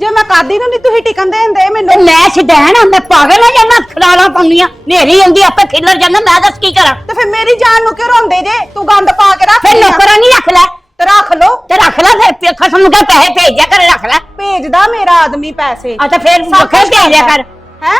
ਜੇ ਮੈਂ ਕਰਦੀ ਨੂੰ ਨਹੀਂ ਤੁਸੀਂ ਟਿਕਣ ਦੇਂਦੇ ਤੇ ਮੈਨੂੰ ਮੈਂ ਸਿਧੈਣ ਆ ਮੈਂ ਪਾਗਲ ਆ ਜਾਂ ਮੈਂ ਖਲਾਲਾ ਪਾਉਂਦੀ ਆ? ਨੇਰੀ ਆਉਂਦੀ ਆਪੇ ਖਿਲਰ ਜਾਂਦਾ ਮੈਂ ਦੱਸ ਕੀ ਕਰਾਂ? ਤੇ ਫਿਰ ਮੇਰੀ ਜਾਨ ਨੂੰ ਕਿਉਂ ਰੋਂਦੇ ਜੇ? ਤੂੰ ਗੰਦ ਪਾ ਕੇ ਰੱਖ ਫਿਰ ਲਈ ਆ। ਨੌਕਰਾਂ ਨਹੀਂ ਰੱਖ ਲੈ। ਤੇ ਰੱਖ ਲੋ ਤੇ ਰੱਖ ਲੈ ਫਿਰ ਤੇ ਖਸਮ ਕਹਿ ਪੈਸੇ ਭੇਜ ਦਿਆ ਕਰ ਰੱਖ ਲੈ। ਭੇਜਦਾ ਮੇਰਾ ਆਦਮੀ ਪੈਸੇ। ਆ ਤਾਂ ਫਿਰ ਵੱਖਰੇ ਭੇਜ ਦਿਆ ਕਰ। ਹੈ?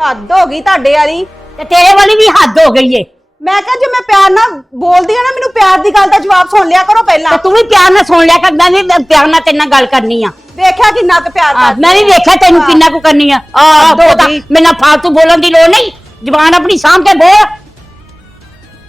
ਹੱਦ ਹੋ ਗਈ ਤੁਹਾਡੇ ਵਾਲੀ। ਤੇ ਤੇਰੇ ਵਾਲੀ ਵੀ ਹੱਦ ਹੋ ਗਈ ਏ। ਮੈਂ ਕਿਹਾ ਜੇ ਮੈਂ ਪਿਆਰ ਨਾਲ ਬੋਲਦੀ ਆ ਨਾ ਮੈਨੂੰ ਪਿਆਰ ਦੀ ਗੱਲ ਦਾ ਜਵਾਬ ਸੁਣ ਲਿਆ ਕਰੋ ਪਹਿਲਾਂ। ਤੇ ਤੂੰ ਵੀ ਪਿਆਰ ਨਾਲ ਸੁਣ ਲਿਆ ਕਰ ਮੈਂ ਵੀ ਪਿਆਰ ਨਾਲ ਤੇਰੇ ਨਾਲ ਗੱਲ ਕਰਨੀ ਆ। ਦੇਖਿਆ ਕਿੰਨਾ ਕੁ ਪਿਆਰ ਆ, ਕਰਦੀ ਮੈਂ ਵੀ ਵੇਖਿਆ ਤੈਨੂੰ। ਕਿੰਨਾ ਕੁ ਕਰਨੀ ਆ। ਆ ਹੱਦ ਹੋ ਪਤਾ ਗਈ। ਮੈਨਾਂ ਫਾਲਤੂ ਬੋਲਣ ਦੀ ਲੋੜ ਨਹੀਂ। ਜ਼ਬਾਨ ਆਪਣੀ ਸਾਂਭ ਕੇ ਬੋਲ।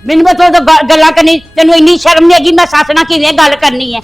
ਮੈਨੂੰ ਬਤੋ ਤਾਂ ਗ- ਗੱਲਾਂ ਕਰਨੀ ਤੈਨੂੰ ਇੰਨੀ ਸ਼ਰਮ ਨਹੀਂ ਹੈਗੀ ਮੈਂ ਸੱਸ ਨਾਲ ਕਿਵੇਂ ਗੱਲ ਕਰਨੀ ਹੈ?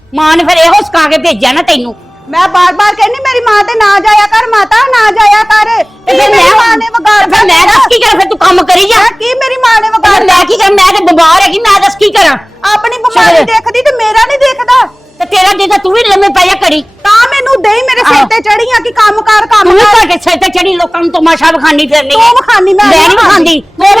ਮਾਂ ਨੇ ਫਿਰ ਇਹੋ ਸਿਖਾ ਕੇ ਭੇਜਿਆ ਨਾ ਤੈਨੂੰ। ਮੈਂ ਬਾਰ-ਬਾਰ ਕਹਿੰਨੀ ਮੇਰੀ ਮਾਂ ਤੇ ਨਾ ਜਾਇਆ ਕਰ ਮਾਤਾ ਨਾ ਜਾਇਆ ਕਰ। ਤੇ ਫਿਰ ਮੇਰੀ ਮੈਂ ਮਾਂ ਨੇ ਵਿਗਾੜ ਤੇ ਫਿਰ ਮੈਂ ਦੱਸ ਕੀ ਕਰਾਂ? ਫਿਰ ਤੂੰ ਕੰਮ ਕਰੀ ਜਾ। ਕੀ ਮੇਰੀ ਮਾਂ ਨੇ ਤੇ ਵਿਗਾੜ ਫਿਰ ਮੈਂ ਕੀ ਕਰਾਂ? ਮੈਂ ਤੇ ਬਿਮਾਰ ਹੈਗੀ ਮੈਂ ਦੱਸ ਕੀ ਕਰਾਂ? ਆਪਣੀ ਬਿਮਾਰੀ ਚੱਲ। ਦੇਖਦੀ ਤੇ ਮੇਰਾ ਨਹੀਂ ਦੇਖਦਾ। ਤੇ ਤੇਰਾ ਜੇ ਤਾਂ ਤੂੰ ਵੀ ਲੰਮੇ ਪੈ ਜਾ ਕੜੀ ਤਾਂ ਮੈਨੂੰ ਦੇਈ ਮੇਰੇ ਸਿਰ। ਤੇ ਚੜੀਆਂ ਕਿ ਕੰਮ ਕਰ ਕੰਮ ਤੂੰ ਵੀ ਕਰ। ਤੁਹਾਡੇ ਸਿਰ ਤੇ ਚੜੀ ਲੋਕਾਂ ਨੂੰ ਤਮਾਸ਼ਾ ਵਿਖਾਣੀ ਫਿਰਨੀ ਤੂੰ ਵਿਖਾਉਂਦੀ, ਮੈਂ ਨਹੀਂ ਨਹੀਂ ਵਿਖਾਉਂਦੀ। ਤੂੰ ਮੇਰੀ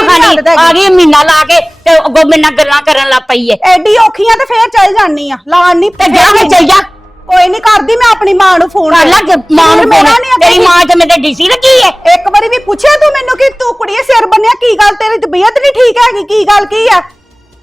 ਵਿਖਾਣੀ ਆਦਤ ਹੈਗੀ। ਆ ਗਈ ਮਹੀਨਾ ਲਾ ਕੇ ਤੇ ਅੱਗੋਂ ਮੇਰੇ ਨਾਲ ਗੱਲਾਂ ਕਰਨ ਲੱਗ ਪਈ ਏ। ਐਡੀ ਔਖੀਆਂ ਤੇ ਫੇਰ ਚੱਲ ਜਾਨੀ ਆ ਲਾਣ ਨਹੀਂ ਤੇ ਜਾ ਕੇ ਚੱਲ ਜਾ। ਕੋਈ ਨਹੀਂ ਕਰਦੀ ਮੈਂ ਆਪਣੀ ਮਾਂ ਨੂੰ ਫੋਨ ਕਰ ਲੱਗ ਮਾਂ ਨੂੰ ਫੋਨ ਤੇਰੀ ਮਾਂ ਤੇ ਮੇਰੇ ਡੀਸੀ ਲੱਗੀ ਏ। ਇੱਕ ਵਾਰੀ ਵੀ ਪੁੱਛਿਆ ਤੂੰ ਮੈਨੂੰ ਕਿ ਤੂੰ ਕੁੜੀਏ ਸਿਰ ਬੰਨਿਆ ਕੀ ਗੱਲ ਤੇਰੀ ਤਬੀਅਤ ਨਹੀਂ ਠੀਕ ਹੈਗੀ ਕੀ ਗੱਲ ਕੀ ਆ?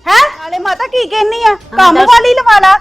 ਹੈ? ਨਾਲੇ ਮਾਤਾ ਕੀ ਕਹਿਨੀ ਆ ਕੰਮ। ਵਾਲੀ ਲਵਾ ਲਾ।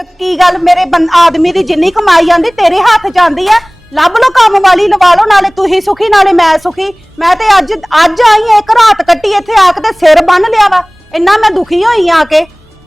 ਤੇ ਕੀ ਗੱਲ ਮੇਰੇ ਬੰ- ਆਦਮੀ ਦੀ ਜਿੰਨੀ ਕਮਾਈ ਆਂਦੀ ਤੇਰੇ ਹੱਥ ਚ ਆਂਦੀ ਆ? ਲੱਭ ਲੋ ਕੰਮ ਵਾਲੀ ਲਵਾ ਲਓ ਨਾਲੇ ਤੁਸੀਂ ਸੁਖੀ ਨਾਲੇ ਮੈਂ ਸੁਖੀ। ਮੈਂ ਤੇ ਅੱਜ ਅੱਜ ਆਈ ਹਾਂ ਇੱਕ ਰਾਤ ਕੱਟੀ ਇੱਥੇ ਆ ਕੇ ਤੇ ਸਿਰ ਬੰਨ ਲਿਆ ਵਾ। ਇੰਨਾ ਮੈਂ ਦੁਖੀ ਹੋਈ ਆ ਕੇ।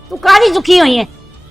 ਤੂੰ ਕਾਹਦੀ ਦੁਖੀ ਹੋਈ ਹੈ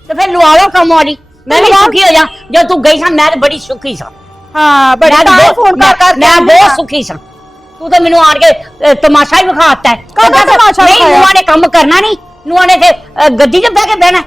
ਤੇ ਫਿਰ ਲਵਾ ਲਓ ਕੰਮ ਵਾਲੀ। ਮੈਂ ਵੀ ਲਵਾ- ਸੁਖੀ ਹੋ ਜਾ। ਜਦੋਂ ਤੂੰ ਗਈ ਸਾਂ ਮੈਂ ਤਾਂ ਬੜੀ ਸੁਖੀ ਸਾਂ। ਹਾਂ ਬੜੀ ਮੈਂ ਤਾਂ ਬਹੁਤ- ਫੋਨ ਕਰ ਕਰ ਮੈਂ ਬਹੁਤ ਸੁਖੀ ਸਾਂ। ਤੂੰ ਤਾਂ ਮੈਨੂੰ ਆਣ ਕੇ ਅ, ਤਮਾਸ਼ਾ ਹੀ ਵਿਖਾਤਾ ਹੈ। ਕਾਹਦਾ ਕਹਿੰਦਾ ਤਮਾਸ਼ਾ ਨਹੀਂ ਵਿਖਾਇਆ? ਨੂੰਹਾਂ ਨੇ ਕੰਮ ਕਰਨਾ ਨਹੀਂ। ਨੂੰਹਾਂ ਨੇ ਤੇ ਅ, ਗੱਦੀ 'ਚ ਬਹਿ ਕੇ ਬਹਿਣਾ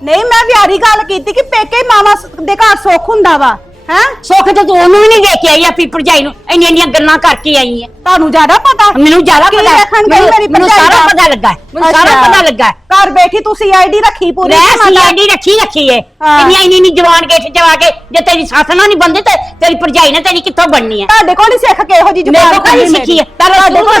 ਨਹੀਂ ਮੈਂ ਵਿਆਰੀ ਗੱਲ ਕੀਤੀ ਕਿ ਪੇਕੇ ਮਾਵਾ ਦੇ ਘਰ ਸੁੱਖ ਹੁੰਦਾ ਵਾ। ਹੈ? ਸੁੱਖ ਤੇ ਤੂੰ ਉਹਨੂੰ ਵੀ ਨਹੀਂ ਦੇ ਕੇ ਆਈ ਆਪਣੀ ਭਰਜਾਈ ਨੂੰ। ਇੰਨੀਆਂ ਇੰਨੀਆਂ ਗੱਲਾਂ ਕਰਕੇ ਆਈ ਹੈ ਤੁਹਾਨੂੰ ਜ਼ਿਆਦਾ ਪਤਾ? ਮੈਨੂੰ ਜ਼ਿਆਦਾ ਕੀ ਪਤਾ। ਗਈ ਮੈਨੂੰ- ਮੇਰੀ ਮੈਨੂੰ ਭਰਜਾਈ ਸਾਰਾ ਦਾ? ਪਤਾ ਲੱਗਾ। ਹੈ। ਮੈਨੂੰ ਸਾਰਾ ਅੱਛਾ। ਪਤਾ ਲੱਗਾ। ਹੈ। ਘਰ ਬੈਠੀ ਤੁਸੀਂ ਆਈਡੀ ਰੱਖੀ ਪੂਰੀ ਮੈਂ ਮਾਤਾ- ਸੀਆਈਡੀ ਰੱਖੀ ਰੱਖੀ ਏ। ਹਾਂ। ਇੰਨੀਆਂ ਇੰਨੀ ਇੰਨੀ ਜਵਾਨ ਗੇਠ ਚਵਾ ਕੇ ਜੇ ਤੇਰੀ ਸੱਸ ਨਾਲ ਨਹੀਂ ਬੰਦੇ ਤੇ ਤੇਰੀ ਭਰਜਾਈ ਨਾਲ ਤੇਰੀ ਕਿੱਥੋਂ ਬਣਨੀ ਹੈ ਤੁਹਾਡੇ ਕੋਲ ਹੀ ਸਿੱਖ ਕੇ ਇਹੋ ਜੀ ਮੇਰੇ ਕੋਲ ਹੀ ਸਿੱਖੀ ਹੈ ਪਰ ਤੂੰ ਤਾਂ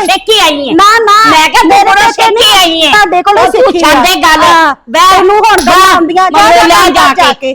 ਸਿੱਖ ਕੇ ਆਈ ਹੈ ਨਾ ਨਾ। ਮੈਂ ਕਿਹਾ ਮੇਰੇ ਕੋਲੋਂ ਸਿੱਖ ਕੇ ਨਹੀਂ, ਆਈ ਹੈ ਤੁਹਾਡੇ ਕੋਲੋਂ ਉਹ ਸਿੱਖੀ ਛੱਡ ਦੇ ਗੱਲ। ਹਾਂ, ਬੈ ਤੈਨੂੰ ਹੁਣ ਗੱਲਾਂ ਆਉਂਦੀਆਂ ਜਾ ਜਾ ਕੇ।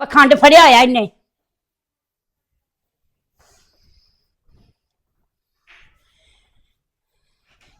ਪਖੰਡ ਫੜਿਆ ਹੋਇਆ ਇਹਨੇ।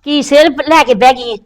ਕੀ ਸਿਰ ਲੈ ਕੇ ਬਹਿ ਗਈ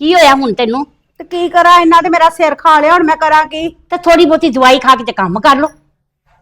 ਕੀ ਹੋਇਆ ਹੁਣ ਤੈਨੂੰ? ਤੇ ਕੀ ਕਰਾਂ ਇਹਨਾਂ ਤੇ ਮੇਰਾ ਸਿਰ ਖਾ ਲਿਆ ਹੁਣ ਮੈਂ ਕਰਾਂ ਕੀ? ਤੇ ਥੋੜੀ ਬਹੁਤੀ ਦਵਾਈ ਖਾ ਕੇ ਤੇ ਕੰਮ ਕਰ ਲੋ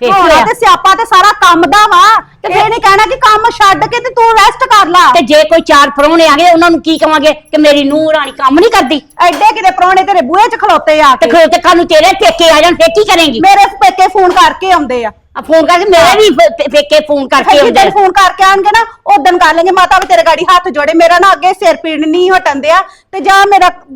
ਫੇਰ ਕੀ ਹੋਣਾ ਹੋਇਆ ਤੇ ਸਿਆਪਾ ਤੇ ਸਾਰਾ ਕੰਮ ਦਾ ਵਾ ਤੇ ਫੇਰ ਨਹੀਂ ਕਹਿਣਾ ਕਿ ਕੰਮ ਛੱਡ ਕੇ ਤੇ ਤੂੰ ਰੈਸਟ ਕਰ ਲਾ। ਤੇ ਜੇ ਕੋਈ ਚਾਰ ਪਰੌਣੇ ਆ ਗਏ ਉਹਨਾਂ ਨੂੰ ਕੀ ਕਵਾਂਗੇ ਕਿ ਮੇਰੀ ਨੂੰਹ ਰਾਣੀ ਕੰਮ ਨਹੀਂ ਕਰਦੀ? ਐਡੇ ਕਿਤੇ ਪ੍ਰਾਹੁਣੇ ਤੇਰੇ ਬੂਹੇ 'ਚ ਖਲੋਤੇ ਆ ਤੇ ਕੇ ਖਲੋ ਤੇ ਕੱਲ ਨੂੰ ਤੇਰੇ ਪੇਕੇ ਆ ਜਾਣ ਫੇਰ ਕੀ ਕਰੇਂਗੀ? ਮੇਰੇ ਪੇਕੇ ਫੋਨ ਕਰਕੇ ਆਉਂਦੇ ਆ। ਆ ਫੋਨ ਕਰਕੇ ਮੇਰੇ ਵੀ ਫੇ- ਫੇ- ਪੇਕੇ ਫੋਨ ਕਰਕੇ ਆਉਂਦੇ ਆ। ਫੋਨ ਕਰਕੇ ਆਣਗੇ ਨਾ ਉਦੋਂ ਕਰ ਲੈਂਗੇ ਮਾਤਾ ਵੀ ਤੇਰੇ ਗਾੜੀ ਹੱਥ ਜੋੜੇ ਮੇਰਾ ਨਾ ਅੱਗੇ ਸਿਰ ਪੀੜ ਨਹੀਂ ਹਟਣ ਦਿਆ। ਤੇ ਜਾਂ ਮੇਰਾ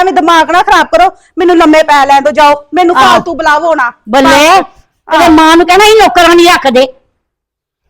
ਐਵੇਂ ਦਿਮਾਗ ਨਾ ਖਰਾਬ ਕਰੋ ਮੈਨੂੰ ਲੰਮੇ ਪੈ ਲੈਣ ਦੋ ਜਾਓ ਮੈਨੂੰ ਆਹ। ਫਾਲਤੂ ਬੁਲਾਵੋ ਨਾ। ਬੱਲੇ ਤੇ ਮਾਂ ਨੂੰ ਕਹਿਣਾ ਹੀ ਨੌਕਰਾਨੀ ਰੱਖ ਦੇ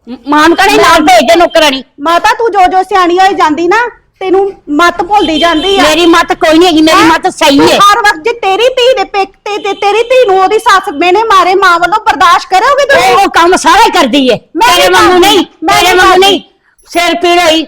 ਮ- ਨੂੰ ਕਹਿਣਾ ਨਾਲ ਭੇਜ ਦੇ ਨੌਕਰਾਨੀ ਮਾਤਾ ਤੂੰ ਜੋ ਜੋ ਸਿਆਣੀ ਹੋਈ ਜਾਂਦੀ ਨਾ ਤੈਨੂੰ ਮੱਤ ਭੁੱਲਦੀ ਜਾਂਦੀ ਆ। ਮੇਰੀ ਮੱਤ ਕੋਈ ਨਹੀਂ ਹੈਗੀ ਮੇਰੀ? ਮੱਤ ਸਹੀ ਹੈ। ਹਰ ਵਕਤ ਜੇ ਤੇਰੀ ਧੀ ਦੇ ਪੇਕ ਤੇ ਤੇ ਤੇਰੀ ਧੀ ਨੂੰ ਉਹਦੀ ਸੱਸ ਮੇਨੇ ਮਾਰੇ ਮਾਂ ਵੱਲੋਂ ਬਰਦਾਸ਼ਤ ਕਰੋਗੇ ਤੁਸੀਂ? ਉਹ ਕੰਮ ਸਾਰਾ ਕਰਦੀ ਏ ਮੈਂ ਤੇਰੇ ਨਹੀਂ ਵਾਂਗੂ ਨਹੀਂ ਮੈਂ ਤੇਰੇ ਨਹੀਂ ਵਾਂਗੂ। ਨਹੀਂ। ਸਿਰ ਪੀੜ ਹੋਈ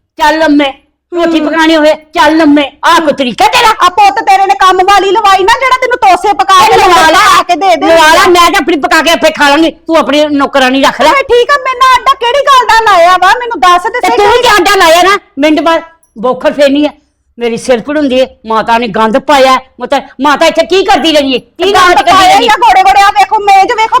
ਚੱਲ ਲੰਮੇ। ਰੋਟੀ ਪਕਾਣੀ ਹੋਵੇ ਚੱਲ ਲੰਮੇ ਆਹ ਕੋਈ ਤਰੀਕਾ ਤੇਰਾ? ਆ ਪੁੱਤ ਤੇਰੇ ਨੇ ਕੰਮ ਵਾਲੀ ਲਵਾਈ ਨਾ ਜਿਹੜਾ ਤੈਨੂੰ ਤੋਸੇ ਪਕਾ ਕੇ ਲਵਾ ਲਾ ਆ ਕੇ ਦੇ ਦੇ। ਲਵਾ ਲਾ ਮੈਂ ਤਾਂ ਆਪਣੀ ਪਕਾ ਕੇ ਆਪੇ ਖਾ ਲਾਂਗੀ। ਤੂੰ ਆਪਣੀ ਨੌਕਰਾਨੀ ਰੱਖ ਲੈ। ਠੀਕ ਆ ਮੈਨਾਂ ਅੱਡਾ ਕਿਹੜੀ ਗੱਲ ਦਾ ਲਾਇਆ ਵਾ? ਮੈਨੂੰ ਦੱਸ ਤੇ ਤੇ ਤੂੰ ਆਡਾ ਲਾਇਆ ਨਾ ਮਿੰਟ ਬਾਅਦ ਬੋਖਰ ਫੇਨੀ ਹੈ ਮੇਰੀ ਸਿਰ ਹੁੰਦੀ ਹੈ ਮਾਤਾ ਨੇ ਗੰਦ ਪਾਇਆ। ਮਤਲਬ ਮਾਤਾ ਇੱਥੇ ਕੀ ਕਰਦੀ ਰਹੀ ਹੈ ਕੀ ਗੰਦ ਕਰਦੀ ਪਾਇਆ ਰਹੀ ਹੀ ਗੋੜੇ ਗੋੜੇ ਆ ਵੇਖੋ ਮੇਜ਼ ਵੇਖੋ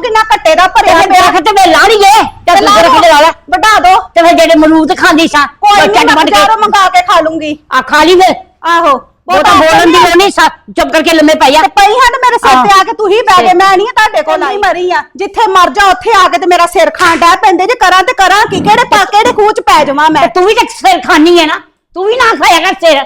ਕਿੰਨਾ ਕੱਟੇ ਦਾ ਭਰਿਆ ਤੇ ਪਿਆ। ਰੱਖ ਤੇ ਵੇ ਲਾ ਲਈਏ ਤੇ ਤੇ ਲਾ ਰੱਖ ਤੇ ਲਾ ਲੈ ਵਢਾ ਦੋ। ਤੇ ਫਿਰ ਜਿਹੜੇ ਮਰੂਦ ਖਾਂਦੀ ਸਾਂ ਕੋਈ ਨਹੀਂ ਮੈਂ ਬਾਜ਼ਾਰੋਂ ਮੰਗਾ ਕੇ ਖਾ ਲੂੰਗੀ। ਆ ਖਾ ਲਈ ਵੇ। ਆਹੋ। ਉਹ ਤਾਂ ਬੋਲਣ ਦੀ ਨਹੀਂ ਸਾ ਚੁੱਪ ਕਰਕੇ ਲੰਮੇ ਪਈ ਆ ਤੇ ਪਈ ਹਨ ਮੇਰੇ ਸਿਰ ਤੇ। ਆ ਕੇ ਤੂੰ ਹੀ ਬਹਿ ਗਏ ਮੈਂ ਨਹੀਂ ਤੁਹਾਡੇ ਕੋਲ ਨਹੀਂ ਮਰੀ ਆ। ਜਿੱਥੇ ਮਰ ਜਾ ਉੱਥੇ ਆ ਕੇ ਤੇ ਮੇਰਾ ਸਿਰ ਖਾਣ ਡੈ ਪੈਂਦੇ। ਜੇ ਕਰਾਂ ਤੇ ਕਰਾਂ ਕੀ ਕਿਹੜੇ ਪਾ ਕਿਹੜੇ ਖੂਹ ਚ ਪੈ ਜਾਵਾਂ ਮੈਂ? ਤੇ ਤੂੰ ਵੀ ਤਾਂ ਸਿਰ ਖਾਣੀ ਹੈ ਨਾ ਤੂੰ ਵੀ ਨਾ ਖਾਇਆ ਕਰ ਸਿਰ।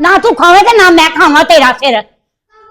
ਨਾ ਤੂੰ ਖਾਵੇਂ ਤੇ ਨਾ ਮੈਂ ਖਾਵਾਂ ਤੇਰਾ ਸਿਰ।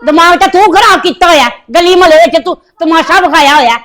ਦਿਮਾਗ ਤਾਂ ਤੂੰ ਖਰਾਬ ਕੀਤਾ ਹੋਇਆ ਗਲੀ ਮਹੱਲੇ ਵਿੱਚ ਤੂੰ ਤਮਾਸ਼ਾ ਵਿਖਾਇਆ ਹੋਇਆ।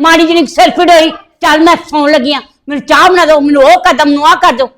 ਮਾੜੀ ਜਿਹੀ ਸਿਰ ਪੀੜ ਹੋਈ ਚੱਲ ਮੈਂ ਸੌਣ ਲੱਗੀ ਆਂ। ਮੈਨੂੰ ਚਾਹ ਬਣਾ ਦਿਓ ਮੈਨੂੰ ਉਹ ਕਦਮ ਨੂੰ ਆ ਕਰ ਦਿਓ।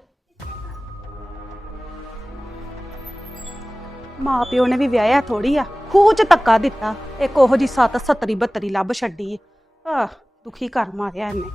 ਮਾਂ ਪਿਓ ਨੇ ਵੀ ਵਿਆਹਿਆ ਥੋੜੀ ਆ ਖੂਹ ਚ ਧੱਕਾ ਦਿੱਤਾ ਇੱਕ ਉਹੋ ਜੀ ਸੱਤ 70 72 ਲੱਭ ਛੱਡੀ ਆ ਦੁਖੀ ਕਰ ਮਾਰਿਆ ਇਹਨੇ।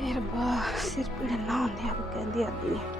ਇਹ ਰੱਬਾ ਸਿਰ ਪੀੜ ਨਾ ਹੁੰਦੀ ਆ ਕਹਿੰਦੀ ਆਦੀ ਨੇ।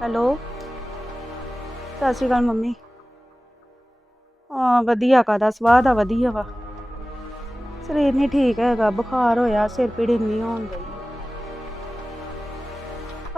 ਹੈਲੋ। ਸਤਿ ਸ਼੍ਰੀ ਅਕਾਲ ਮੰਮੀ। ਹਾਂ, ਵਧੀਆ ਕਾਦਾ ਸਵਾਦ ਆ, ਵਧੀਆ ਵਾ। ਸਰੀਰ ਨਹੀਂ ਠੀਕ ਹੈਗਾ, ਬੁਖਾਰ ਹੋਇਆ, ਸਿਰ ਪੀੜ ਇੰਨੀ ਹੋਣ ਗਈ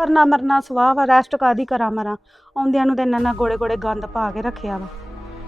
ਨਾ ਮਰਨਾ ਸਵਾਹ ਵਾ ਰੈਸਟ ਕਾਦੀ ਕਰਾਂ ਮਰਾਂ। ਆਉਂਦਿਆਂ ਨੂੰ ਤੇ ਇੰਨਾ ਨਾਲ ਗੋੜੇ ਗੋੜੇ ਗੰਦ ਪਾ ਕੇ ਰੱਖਿਆ ਵਾ।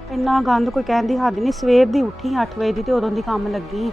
ਇੰਨਾ ਗੰਦ ਕੋਈ ਕਹਿਣ ਦੀ ਹੱਦ ਨਹੀਂ ਸਵੇਰ ਦੀ ਉੱਠੀ 8 ਵਜੇ ਦੀ ਤੇ ਉਦੋਂ ਦੀ ਕੰਮ ਲੱਗੀ।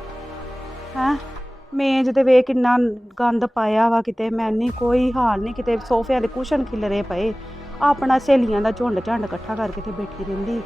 ਹੈ? ਮੇਜ਼ ਤੇ ਵੇ ਕਿੰਨਾ ਗੰਦ ਪਾਇਆ ਵਾ ਕਿਤੇ, ਮੈਂ ਨਹੀਂ ਕੋਈ ਹਾਲ ਨਹੀਂ ਕਿਤੇ, ਸੋਫਿਆਂ ਦੇ ਕੁਸ਼ਨ ਖਿਲਰੇ ਪਏ। ਆਪਣਾ ਸਹੇਲੀਆਂ ਦਾ ਝੁੰਡ ਝੰਡ ਇਕੱਠਾ ਕਰਕੇ ਤੇ ਬੈਠੀ ਰਹਿੰਦੀ।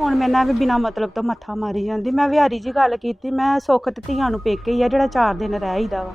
ਹੁਣ ਮੈਂ ਨਾ ਵੀ ਬਿਨਾ ਮਤਲਬ ਤੋਂ ਮੱਥਾ ਮਾਰੀ ਜਾਂਦੀ। ਮੈਂ ਵਿਹਾਰੀ ਜੀ ਗੱਲ ਕੀਤੀ, ਮੈਂ ਸੁੱਖ ਤੇ ਧੀਆਂ ਨੂੰ ਪੇਕੇ ਹੀ ਆ, ਜਿਹੜਾ 4 ਦਿਨ ਰਹਿ ਹੀਦਾ ਵਾ।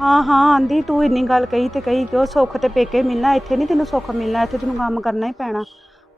ਹਾਂ ਹਾਂ, ਆਂਦੀ, ਤੂੰ ਇੰਨੀ ਗੱਲ ਕਹੀ ਤੇ ਕਹੀ ਕਿ ਉਹ ਸੁੱਖ ਤੇ ਪੇਕੇ ਮਿਲਣਾ, ਇੱਥੇ ਨਹੀਂ ਤੈਨੂੰ ਸੁੱਖ ਮਿਲਣਾ, ਇੱਥੇ ਤੈਨੂੰ ਕੰਮ ਕਰਨਾ ਹੀ ਪੈਣਾ।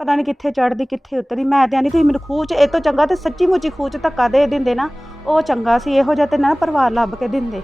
ਪਤਾ ਨਹੀਂ ਕਿੱਥੇ ਚੜਦੀ ਕਿੱਥੇ ਉਤਰੀ ਮੈਂ ਤੇ ਆਂਦੀ ਤੁਸੀਂ ਮੈਨੂੰ ਖੂਹ 'ਚ ਇਹ ਤੋਂ ਚੰਗਾ ਤੇ ਸੱਚੀ ਮੁੱਚੀ ਖੂਹ 'ਚ ਧੱਕਾ ਦੇ ਦਿੰਦੇ ਨਾ, ਉਹ ਚੰਗਾ ਸੀ, ਇਹੋ ਜਿਹਾ ਤੇ ਨਾ ਪਰਿਵਾਰ ਲੱਭ ਕੇ ਦਿੰਦੇ।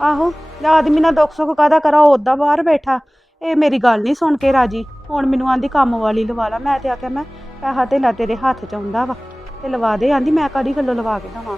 ਆਹੋ ਆਦਮੀ ਨਾਲ ਦੁੱਖ ਸੁੱਖ ਕਾਦਾ ਕਰਾ, ਉਹ ਬਾਹਰ ਬੈਠਾ। ਇਹ ਮੇਰੀ ਗੱਲ ਨਹੀਂ ਸੁਣ ਕੇ ਰਾਜੀ। ਹੁਣ ਮੈਨੂੰ ਆਂਦੀ ਕੰਮ ਵਾਲੀ ਲਵਾ ਲਾ। ਮੈਂ ਤੇ ਆਖਿਆ, ਮੈਂ ਪੈਸਾ ਤੇ ਧੇਲਾ ਤੇਰੇ ਹੱਥ 'ਚ ਆਉਂਦਾ ਵਾ ਤੇ ਲਵਾ ਦੇ। ਆਂਦੀ ਮੈਂ ਕਾਦੀ ਗੱਲੋਂ ਲਵਾ ਕੇ ਦਵਾਂ?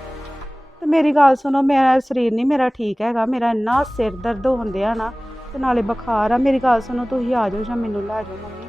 ਤੇ ਮੇਰੀ ਗੱਲ ਸੁਣੋ, ਮੇਰਾ ਸਰੀਰ ਨਹੀਂ ਮੇਰਾ ਠੀਕ ਹੈਗਾ। ਮੇਰਾ ਇੰਨਾ ਸਿਰ ਦਰਦ ਹੁੰਦਿਆ ਨਾ ਤੇ ਨਾਲੇ ਬੁਖਾਰ ਆ। ਮੇਰੀ ਗੱਲ ਸੁਣੋ, ਤੁਸੀਂ ਆ ਜਾਓ ਜਾਂ ਮੈਨੂੰ ਲੈ ਜਾਓ ਮੰਮੀ।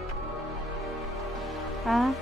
ਹੈਂ।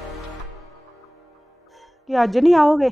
ਕਿ ਅੱਜ ਨਹੀਂ ਆਓਗੇ?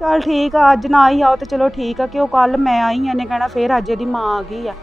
ਚਲ ਠੀਕ ਆ, ਅੱਜ ਨਾ ਹੀ ਆਓ ਤੇ ਚਲੋ ਠੀਕ ਆ ਕਿ ਉਹ ਕੱਲ ਮੈਂ ਆਈ ਇਹਨੇ ਕਹਿਣਾ ਫੇਰ ਅੱਜ ਇਹਦੀ ਮਾਂ ਆ ਗਈ ਆ।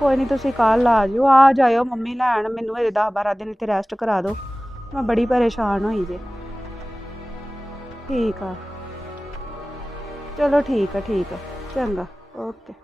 ਕੋਈ ਨਹੀਂ ਤੁਸੀਂ ਕੱਲ ਆ ਜਿਓ, ਆ ਜਾਇਓ ਮੰਮੀ ਲੈਣ, ਮੈਨੂੰ ਇਹਦੇ 10 12 ਦਿਨ ਇੱਥੇ ਰੈਸਟ ਕਰਾ ਦਿਓ, ਮੈਂ ਬੜੀ ਪਰੇਸ਼ਾਨ ਹੋਈ ਜੇ। ਠੀਕ ਆ। ਚਲੋ ਠੀਕ ਆ ਠੀਕ ਆ, ਚੰਗਾ, ਓਕੇ।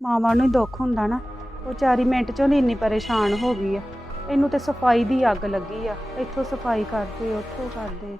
ਮਾਵਾਂ ਨੂੰ ਦੁੱਖ ਹੁੰਦਾ ਨਾ, ਉਹ ਚਾਰੀ ਮਿੰਟ ਚੋਂ ਦੀ ਇੰਨੀ ਪਰੇਸ਼ਾਨ ਹੋ ਗਈ ਆ। ਇਹਨੂੰ ਤੇ ਸਫ਼ਾਈ ਦੀ ਅੱਗ ਲੱਗੀ ਆ। ਇੱਥੋਂ ਸਫ਼ਾਈ ਕਰਦੇ ਉੱਥੋਂ ਕਰਦੇ।